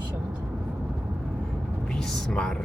60. Wismar.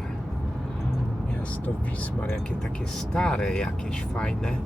Miasto Wismar, jakie takie stare, jakieś fajne.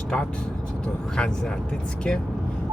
Hansestadt, co to hanzeatyckie,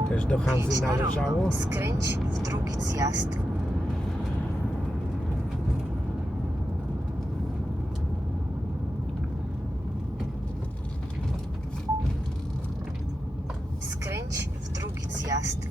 też do Hanzy należało. Skręć w drugi zjazd. Skręć w drugi zjazd.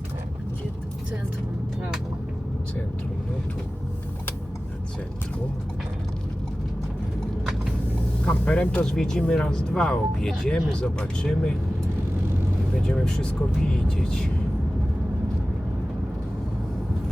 Gdzie tu centrum prawo? Centrum, no tu na centrum. Zwiedzimy raz, dwa, objedziemy, zobaczymy i będziemy wszystko widzieć.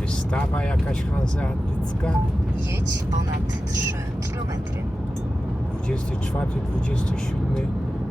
Wystawa jakaś hanzeatycka, Jedź ponad 3 kilometry. 24-27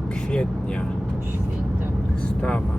kwietnia, Święta. wystawa.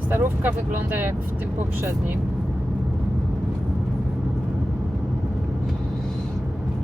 Starówka wygląda jak w tym poprzednim.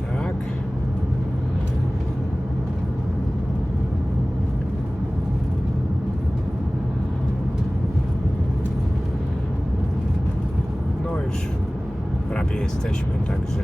Tak. No już prawie jesteśmy, także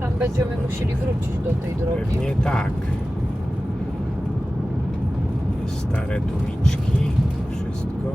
Tam będziemy musieli wrócić do tej drogi. pewnie tak. Stare dumiczki, wszystko.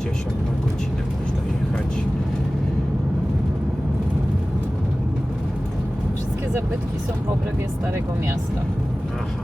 Sześćdziesiąt na godzinę można jechać. Wszystkie zabytki są w obrębie Starego Miasta. Aha.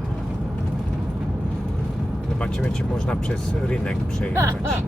Zobaczymy, czy można przez rynek przejechać.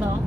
No,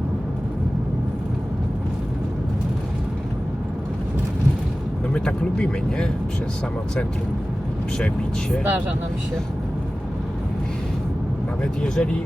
No my tak lubimy, nie? Przez samo centrum przebić się. zdarza nam się. Nawet jeżeli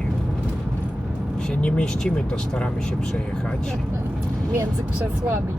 się nie mieścimy, to staramy się przejechać. Między krzesłami.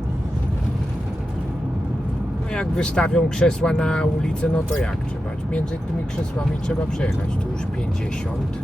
No jak wystawią krzesła na ulicę, no to jak trzeba? Między tymi krzesłami trzeba przejechać. Tu już 50.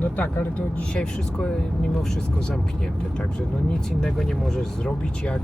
No tak, ale to dzisiaj wszystko mimo wszystko zamknięte, także no nic innego nie możesz zrobić jak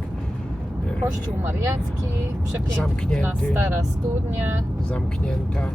e, Kościół Mariacki, przepiękna Zamknięty. stara studnia, zamknięta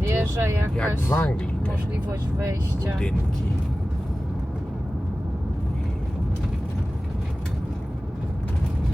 wieża jakaś, jak w Anglii możliwość wejścia. budynki.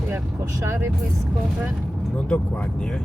Tu jak koszary błyskowe. No dokładnie.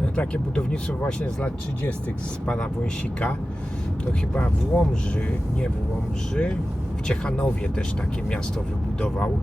No, takie budownictwo właśnie z lat 30. z pana Wąsika. To chyba w Łomży, nie w Łomży, w Ciechanowie też takie miasto wybudował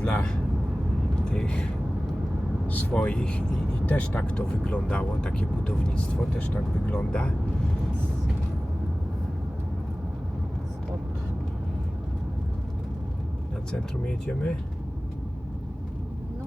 dla tych swoich i, i też tak to wyglądało, takie budownictwo też tak wygląda. Stop. Na centrum jedziemy. No,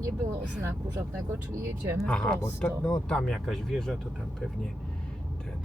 nie było znaku żadnego, czyli jedziemy Aha, bo prosto. no, tam jakaś wieża, to tam pewnie ten.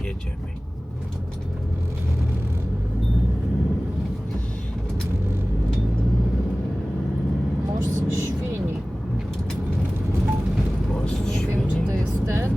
Jedziemy. Most Świni. Most Nie wiem, czy Świni. to jest ten.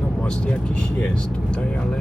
No most jakiś jest tutaj, ale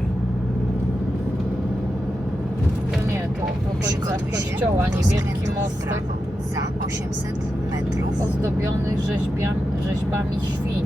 To nie, to w okolicach Przygotuj się kościoła, niewielki mostek. Za 800 metrów Ozdobiony rzeźbiami, rzeźbami świń.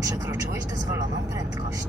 przekroczyłeś dozwoloną prędkość.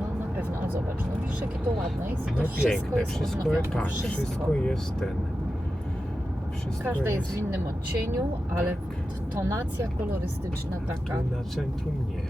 No na pewno, o zobacz, no widzisz jakie to ładne jest. To No wszystko piękne, jest wszystko, tak, wszystko jest ten. Wszystko Każde jest w innym odcieniu, ale tonacja kolorystyczna taka. Tu na centrum nie.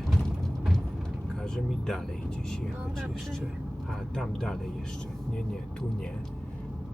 Każe mi dalej gdzieś jechać jeszcze. A tam dalej jeszcze. Nie, nie, tu nie.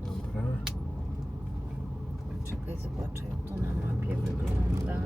Dobra. Czekaj, zobaczę jak to na mapie wygląda.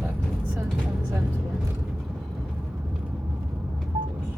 Tak, centrum, centrum.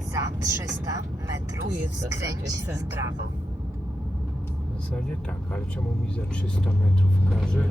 Za 300 metrów Tu jest w zasadzie skręć w prawo. W zasadzie tak, ale czemu mi za 300 metrów każe?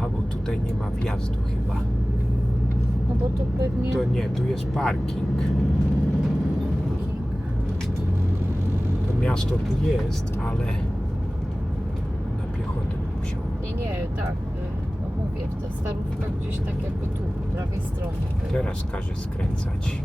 A bo tutaj nie ma wjazdu chyba. No bo to pewnie... To nie, tu jest parking. To miasto tu jest, ale na piechotę bym musiał. Nie, nie, tak. y, No mówię, ta starówka gdzieś tak jakby tu, po prawej stronie. Teraz każe skręcać.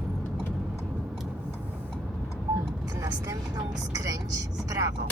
Następną skręć w prawo.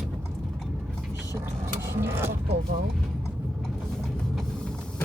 Się tu gdzieś nie pakował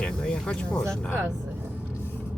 Nie, no jechać na można. zakazy.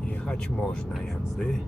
Jechać można jakby.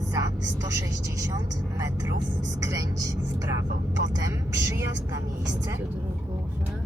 Za 160 metrów skręć w prawo. Potem przyjazd na miejsce drogowe.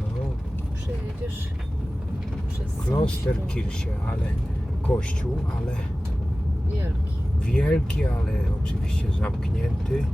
No, Przejedziesz przez Klosterkirche, ale kościół, ale Wielki. Wielki, ale oczywiście zamknięty.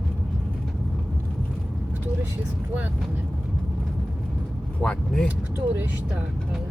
Któryś jest płatny. Płatny. Któryś tak, ale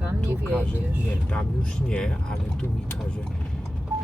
tam nie Tu każe, wiedziesz. nie, tam już nie, ale tu mi każe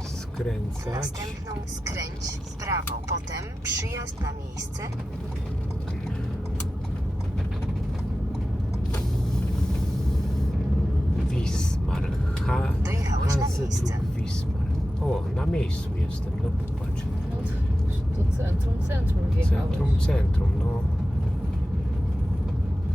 skręcać. następną skręć w prawo. Potem przyjazd na miejsce Wismar. Ha, Dojechałeś na miejsce. Wismar. O, na miejscu jestem, no popatrz. No, to centrum, centrum wjechałeś. Centrum, centrum, no.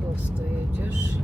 Prosto jedziesz.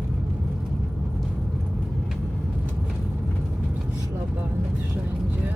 Szlabany wszędzie.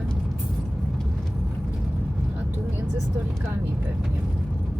A tu między stolikami pewnie.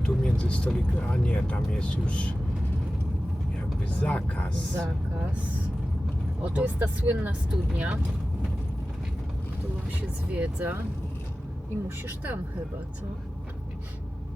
Tu między stolikami, a nie, tam jest już jakby zakaz. Zakaz. O, tu jest ta słynna studnia, się zwiedza. I musisz tam chyba, co?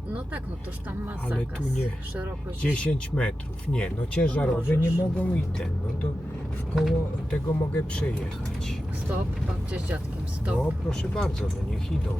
No tak, no toż tam ma Ale zakaz. tu nie. Szerokość 10 metrów. Nie, no ciężarowe nie możesz. mogą i ten. No to w koło tego mogę przejechać. Stop, babcia z dziadkiem, stop. No proszę bardzo, no niech idą.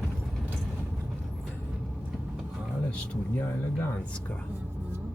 Ale studnia elegancka. Mhm.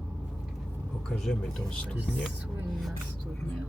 Pokażemy tą To jest studnię. Słynna studnia.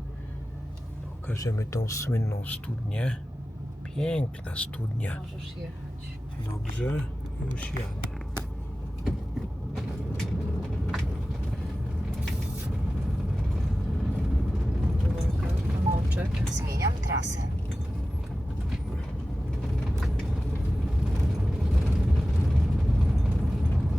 Pokażemy tą słynną studnię. Piękna studnia. Możesz jechać. Dobrze, już jadę. Uwaga. Zmieniam trasę.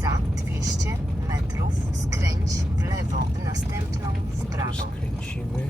Za 200 metrów skręć w lewo. Następną w prawo. Skręcimy.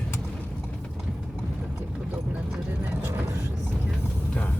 Takie podobne teryneczki wszystkie. Tak.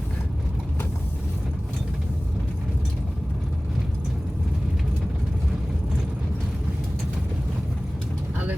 Ale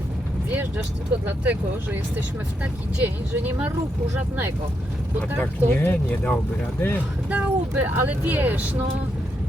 wjeżdżasz tylko dlatego, że jesteśmy w taki dzień, że nie ma ruchu żadnego. Bo A tak, tak to nie, nie dałoby rady. dałoby, ale wiesz, no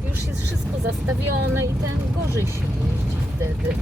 już jest wszystko zastawione i ten gorzej się jeździ wtedy.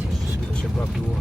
Widzisz, Trzeba było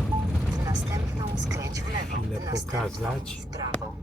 następną skręć w lewo. Chwilę pokazać. w prawo.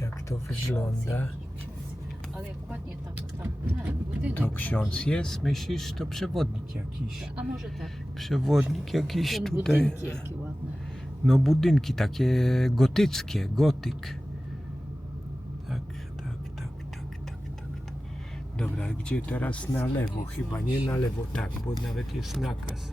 jak to wygląda. Ale jak ładnie tam, tam ten budynek. To ksiądz jest, myślisz? To przewodnik jakiś. A może tak. Przewodnik jakiś Ten tutaj. budynki jakie ładne. No budynki takie gotyckie, gotyk. Tak, tak, tak, tak, tak, tak. tak. Dobra, gdzie teraz na lewo? Chyba nie na lewo, tak, bo nawet jest nakaz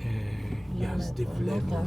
e, jazdy w No lewo. tak.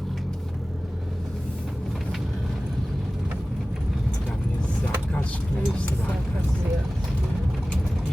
Tam jest zakaz, tu jest nakaz.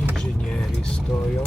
Jazdy. Inżyniery stoją.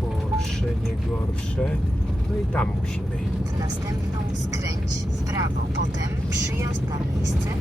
Porsche nie gorsze. No i tam musimy. W następną skręć w prawo. Potem przyjazd na miejsce. Eee,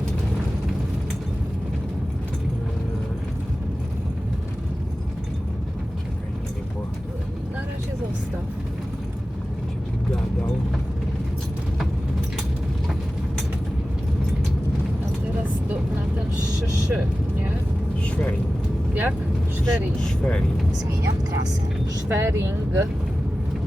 Czekaj, nie wiem, bo Na razie zostaw. będzie tu gadał. A teraz do, na ten szy, nie? Schwerin. Jak? Schwering. Schwerin. Zmieniam trasę. Schwering.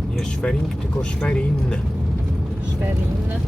Nie Schwerin, tylko Schwerin. Schwerin.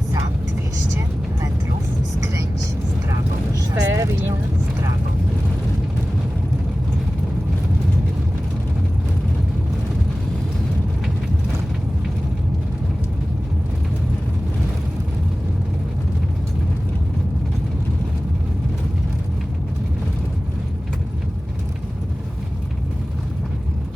Za 200 metrów skręć w prawo. Schwerin. Następną w prawo.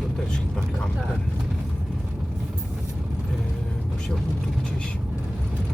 To też chyba kamper. Tak. Eee, musiałbym tu gdzieś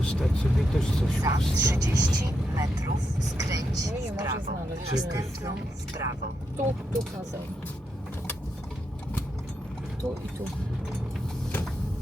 ustać sobie też coś Za ustawić. 30 metrów skręć No nie w może prawo. znaleźć Następną w prawo. Tu, tu kazał. Tu i tu.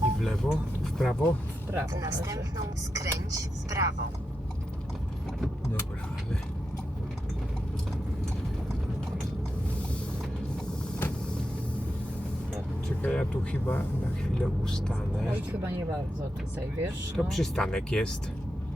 I w lewo, w prawo. W prawo. W następną skręć w prawo. Dobra, ale... Czekaj, ja tu chyba na chwilę ustanę. Oj, chyba nie bardzo tutaj, wiesz? To no. przystanek jest.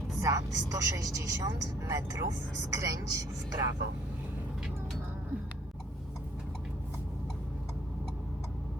Za 160 metrów skręć w prawo.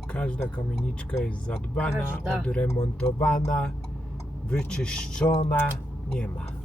Każda kamieniczka jest zadbana, Każda. odremontowana, wyczyszczona. Nie ma.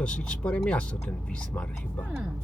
Dosyć spore miasto ten Wismar chyba. Hmm.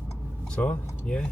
Co? Nie?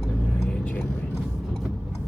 Dobra, jedziemy.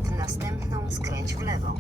W następną skręć w lewo.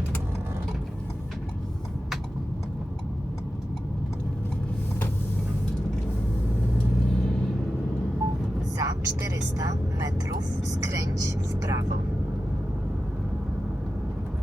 Za 400 metrów skręć w prawo.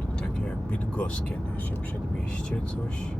Tu takie jak bydgoskie nasze przedmieście, coś.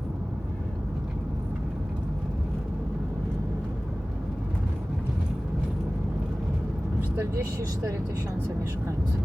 44 tysiące mieszkańców.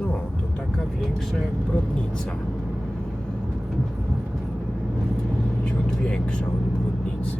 No, to taka większa jak Brodnica. Ciut większa od Brodnicy.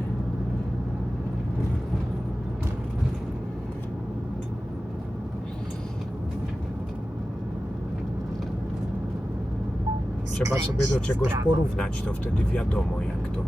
Trzeba sobie do czegoś porównać, to wtedy wiadomo jak to.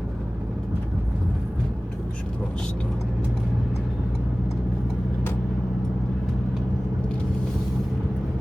Tu już prosto.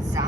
Za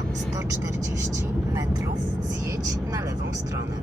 140 metrów zjedź na lewą stronę.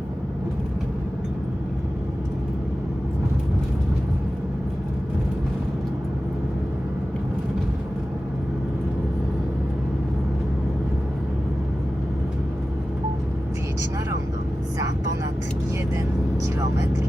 Wjedź na rondo. Za ponad 1 kilometr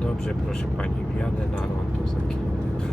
Dobrze, proszę pani, wjadę na rondo za kilometr.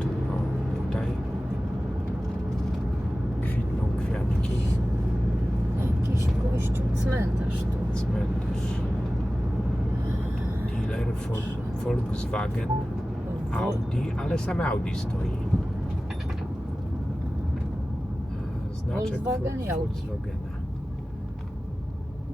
Tu, o, tutaj kwitną kwiatki, Gościu cmentarz tu. cmentarz. Dealer Vol- Volkswagen, Audi, ale same Audi stoi. Znaczek Volkswagen i Audi. Volkswagena.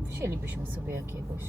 Wzięlibyśmy sobie jakiegoś.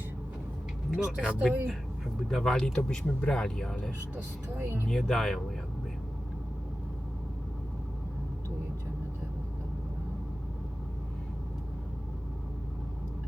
No, to jakby, stoi. jakby dawali, to byśmy brali, ale to stoi. nie dają jakby. Tu jedziemy teraz, dobra.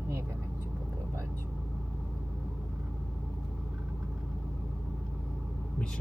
Nie wiem, jak cię poprowadzi.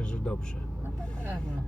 Że dobrze. Na pewno.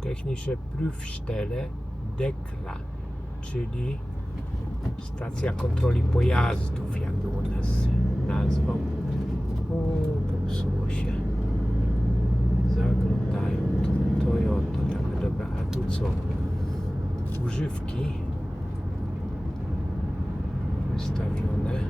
Technische Prüfstelle DEKRA, czyli stacja kontroli pojazdów, jakby u nas nazwał. O, popsuło się. Zaglądają. To Toyota, taka dobra. A co? Używki wystawione.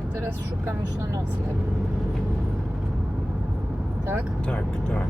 A teraz szukam już na nocleg. Tak? Tak, tak.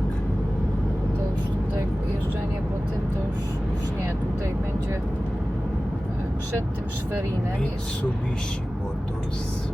To już tutaj jeżdżenie po tym to już, już nie. Tutaj będzie e, przed tym Szwerinem Mitsubishi Motors.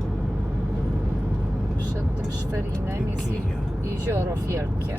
Przed tym Szwerinem jest je, jezioro wielkie.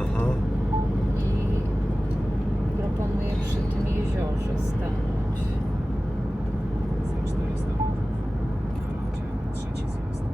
Aha. I proponuję przy tym jeziorze stanąć. Za 400 metrów. Na locie trzeci zjazd.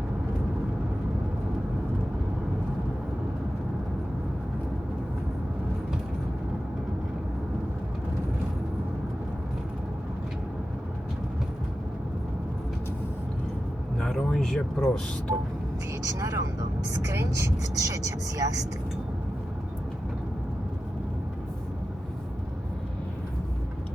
Na prosto. Wjedź na rondo. Skręć w trzeci zjazd.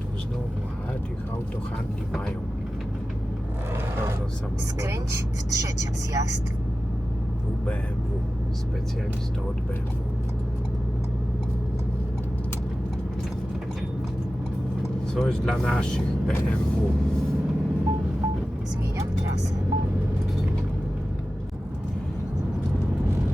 Tu znowu, a tych autohandli mają. Pełno samochodów. Skręć w trzeci zjazd. Tu BMW, specjalista od BMW. Coś dla naszych BMW. Zmieniam trasę.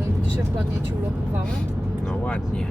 No i widzisz No ładnie.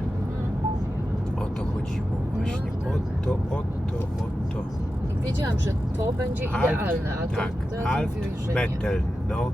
O to chodziło właśnie. O to, o to, o to. Wiedziałam, że to będzie Alt, idealne, a to Tak, teraz Alt mówiłeś, że nie. Metal, no.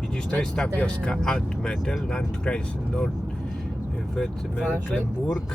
Widzisz, to jest ta Metal. wioska Alt Metal, Landkreis Nord-Mecklenburg,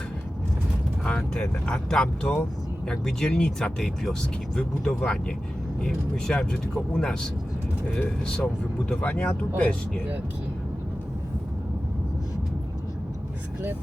a ten, a tamto jakby dzielnica tej wioski, wybudowanie. I myślałem, że tylko u nas y, są wybudowania, a tu O, też nie. Jaki. Sklep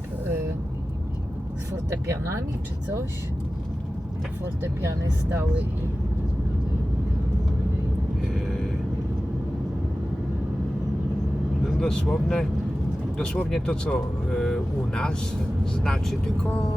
y, z fortepianami czy coś? Fortepiany stały i Y, No dosłownie, dosłownie to, co y, u nas znaczy, tylko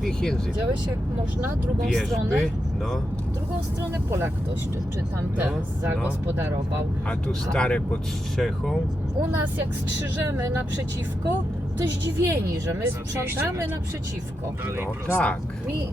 w ich języku. widziałeś jak można drugą stronę, No, drugą stronę Pola ktoś czy, czy tam ten No, zagospodarował. a tu stare pod strzechą. U nas jak strzyżemy naprzeciwko, to zdziwieni, że my Za 200 sprzątamy naprzeciwko. No tak, I,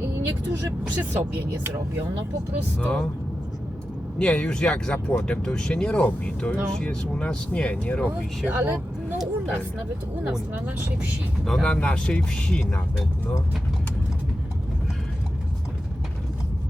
I niektórzy przy sobie nie zrobią, no po prostu. no. Nie, już jak za płotem to już się nie robi. To No. już jest u nas nie, nie robi się, ale bo no u nas, ten- nawet u nas, u- na naszej wsi. no tak. na naszej wsi nawet, no.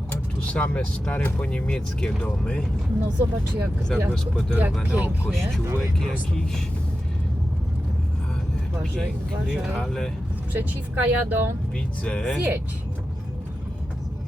No tu same stare po niemieckie domy, No zobacz jak, jak, jak zagospodarowane o pięknie. kościółek jakiś. Ale Uważaj, piękny, uważaj. ale Przeciwka jadą, widzę, zjedź.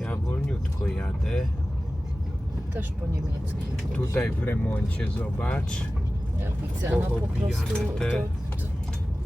ja wolniutko jadę. Też po niemiecku. Tutaj w remoncie zobacz. Ja widzę, no po prostu te- to,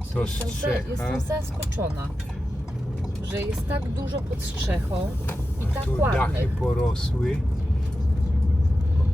to, To jestem, za, jestem zaskoczona, że jest tak dużo pod strzechą Tu dachy porosły.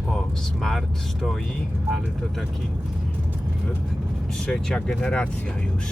O, smart stoi, ale to taki e, trzecia generacja już.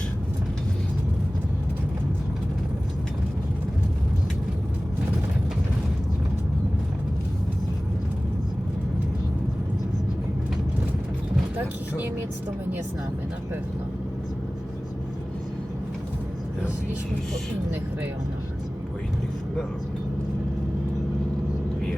Takich Niemiec to my nie znamy, na pewno. Jeździliśmy po innych rejonach. Po innych, no.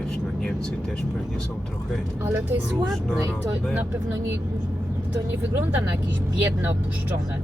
Wiesz, no Niemcy też pewnie są trochę. Ale to jest ładne i to Różnorodne. na pewno nie, to nie wygląda na jakieś biedne, opuszczone.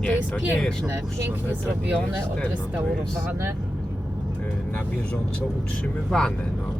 Nie, to jest to nie jest piękne, opuszczone, to pięknie nie zrobione, jest ten, no, to jest, odrestaurowane. e, Na bieżąco utrzymywane, no.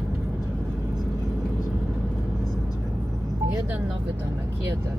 Jeden nowy domek, jeden.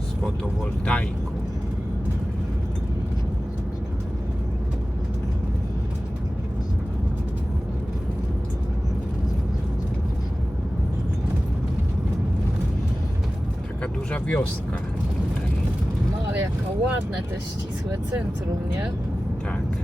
Z fotowoltaiką. Taka duża wioska. No ale jaka ładne te ścisłe centrum, nie? Tak.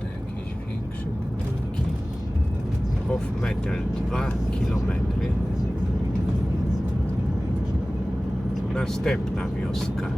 To jakieś większe budynki. Hofmetal 2 km. następna wioska.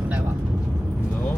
Przeciągnęłam. No.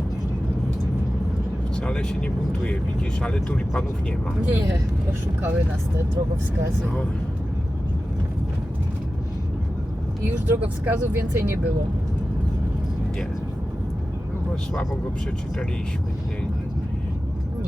Wcale się nie buntuje, widzisz, ale tulipanów nie ma. Nie, oszukały nas te drogowskazy. No, I już drogowskazów więcej nie było. nie. No bo słabo go przeczytaliśmy. Nie, nie.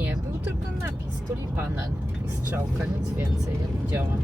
Nie, był tylko napis tulipana i strzałka, nic więcej, ja widziałam.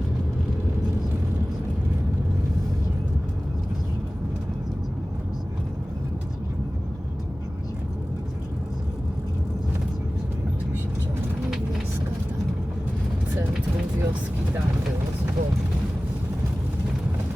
Tu się ciągnie wioska tam. Centrum wioski tam było z boku.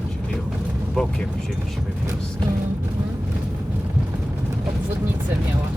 Czyli bokiem wzięliśmy wioskę. Mhm. Obwodnicę miała.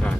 Tak.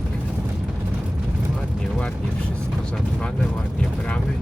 Ładnie, ładnie wszystko zadbane, ładnie bramy.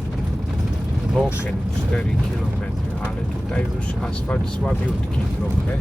Boken 4 km, ale tutaj już asfalt słabiutki trochę.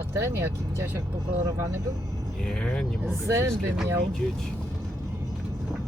A ten jaki widziałeś jak pokolorowany był? Nie, nie mogę Zęby miał. widzieć.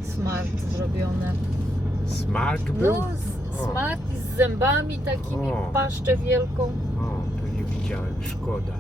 Smart zrobione. Smark był? No, z, O. smart i z zębami takimi, O. paszczę wielką. O, to nie widziałem, szkoda.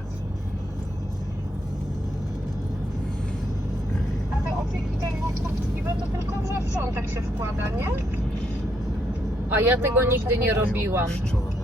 A ja tego nigdy nie robiłam. Szczury.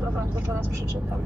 Dobra, to teraz przeczytam.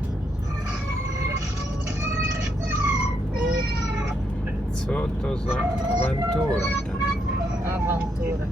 Co to za awantura tam? Awantura.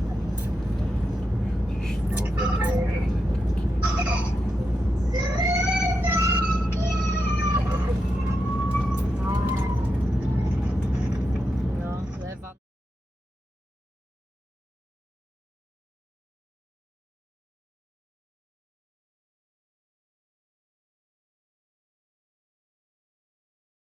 Jakiś nowy, nowy taki.